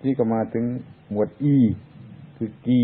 ที่ก็มาถึงหมวดอี คือกี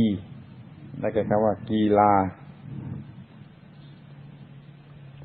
ได้แก่คำว่า กีฬา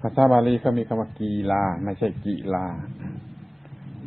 ภาษาบาลีเขามีคำว่ากีฬา ไม่ใช่กีฬา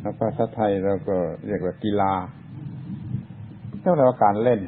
แล้วภาษาไทยเราก็เรียกว่ากีฬาเรียกว่าการเล่น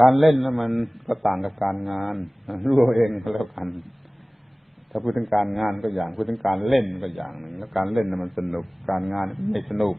การเล่นแล้วมันก็ต่างกับการงานรู้เอาเองก็แล้วกัน ถ้าพูดถึงการงานก็อย่างพูดถึงการเล่นก็อย่างหนึ่งแล้วการเล่นน่ะมันสนุกการงานไม่สนุก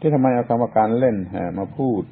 ที่ทำไมเอาคำว่าการเล่นมาพูด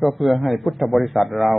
ก็เพื่อให้พุทธบริษัทเรา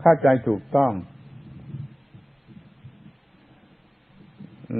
เข้าใจถูกต้อง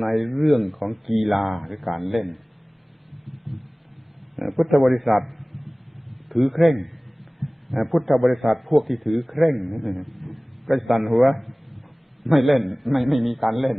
ในเรื่องของกีฬาหรือการเล่น พุทธบริษัทถือเคร่ง พุทธบริษัทพวกที่ถือเคร่งก็สั่นหัว ไม่เล่น ไม่ไม่มีการเล่น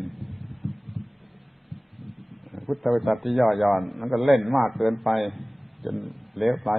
พุทธบริษัทที่ย่อหย่อนมันก็เล่นมากเกินไป จนเลวไหล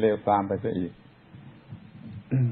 เลวตามไปซะอีก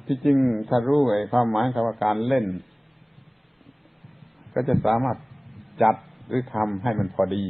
ที่จริงถ้ารู้ไอ้ความหมายคำว่าการเล่น ก็จะสามารถจัดหรือทำให้มันพอดี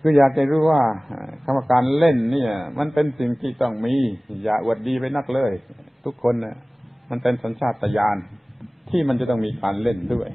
คืออยากจะรู้ว่า คำว่าการเล่นเนี่ย มันเป็นสิ่งที่ต้องมี อย่าอวดดีไปนักเลย ทุกคนนะ่ะมันเป็นสัญชาตญาณที่มันจะต้องมีการเล่นด้วย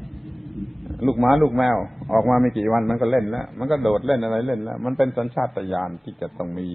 ลูกหมาลูกแมว ออกมาไม่กี่วันมันก็เล่นแล้ว มันก็โดดเล่นอะไรเล่นแล้ว มันเป็นสัญชาตญาณที่จะต้องมี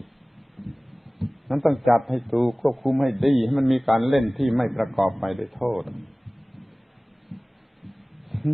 นั้นต้องจัดให้ถูกควบคุมให้ดีให้มันมีการเล่นที่ไม่ประกอบไปด้วยโทษ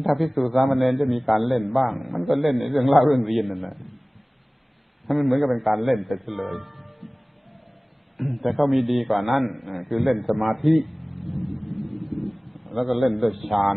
ถ้าพิสูจน์สามเณรจะมีการเล่นบ้าง มันก็เล่นในเรื่องเล่าเรื่องเรียนนั่นแหละ มันเหมือนกับเป็นการเล่นไปเลย แต่เขามีดีกว่านั้นคือเล่นสมาธิ แล้วก็เล่นด้วยฌาน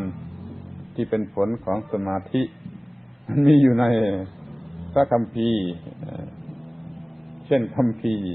ที่เป็นผลของสมาธิ มันมีอยู่ในพระคัมภีร์เช่นคัมภีร์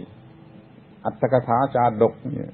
อัตถกถาจาดกเนี่ย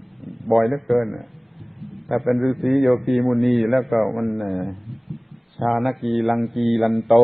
บ่อยเหลือเกินถ้าเป็นฤาษีโยคีมุนีแล้วก็มันชาณกีลังกีลันโต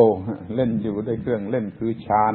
เล่นอยู่ด้วยเครื่องเล่นคือฌาน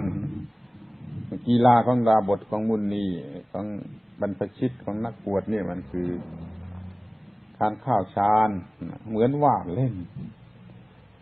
กีฬาของดาบทของมุนีของบรรพชิตของนักบวชเนี่ยมันคือการข้าวฌานเหมือนว่าเล่น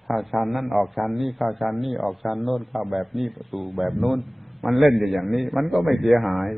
ข้าวฌานนั้นออกฌานนี้ข้าวฌานนี้ออกฌานโน้นข้าวแบบนี้สู่แบบโน้น มันเล่นอย่างนี้ มันก็ไม่เสียหาย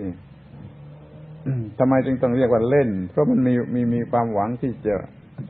ทำไมจึงต้องเรียกว่าเล่น เพราะมันมีมีมีความหวังที่จะ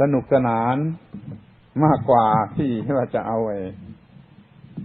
สนุกสนานมากกว่าที่ว่าจะเอาไอ้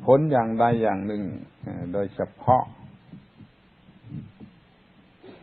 ผลอย่างใดอย่างหนึ่งโดยเฉพาะ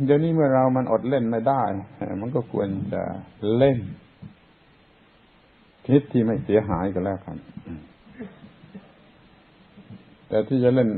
เดี๋ยวนี้เมื่อเรามันอดเล่นไม่ได้ มันก็ควรจะเล่นคิดที่ไม่เสียหายก็แล้วกัน แต่ที่จะเล่น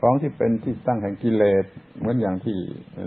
ของที่เป็นที่ตั้งแห่งกิเลสเหมือนอย่างที่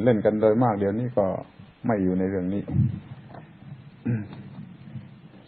เล่นกันโดยมากเดี๋ยวนี้ก็ไม่อยู่ในเรื่องนี้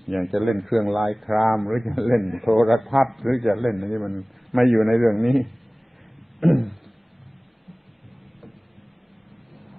อย่างจะเล่นเครื่องลายคราม หรือจะเล่นโทรทัศน์หรือจะเล่นอะไรมันไม่อยู่ในเรื่องนี้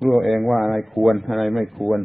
รู้เองว่าอะไรควรอะไรไม่ควร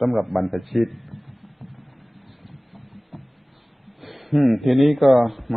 สำหรับบรรพชิตทีนี้ก็มา